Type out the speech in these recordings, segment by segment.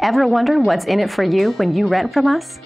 Ever wonder what's in it for you when you rent from us?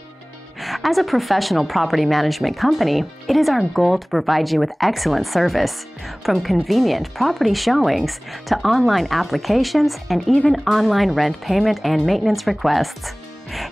As a professional property management company, it is our goal to provide you with excellent service, from convenient property showings to online applications and even online rent payment and maintenance requests.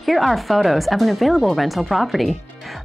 Here are photos of an available rental property.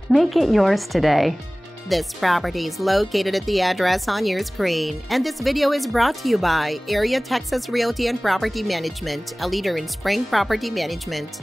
Make it yours today. This property is located at the address on your screen, and this video is brought to you by Area Texas Realty and Property Management, a leader in spring property management.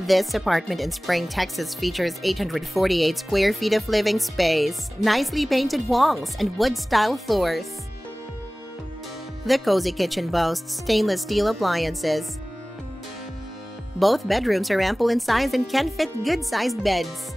This apartment in Spring, Texas features 848 square feet of living space, nicely painted walls, and wood-style floors. The cozy kitchen boasts stainless steel appliances. Both bedrooms are ample in size and can fit good-sized beds.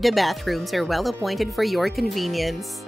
The bathrooms are well appointed for your convenience.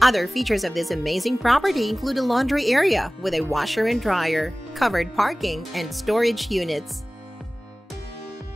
Other features of this amazing property include a laundry area with a washer and dryer, covered parking, and storage units.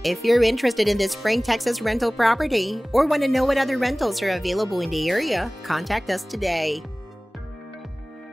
If you're interested in this Spring, Texas rental property or want to know what other rentals are available in the area, contact us today.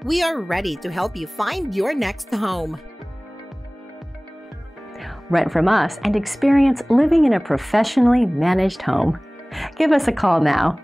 We are ready to help you find your next home. Rent from us and experience living in a professionally managed home. Give us a call now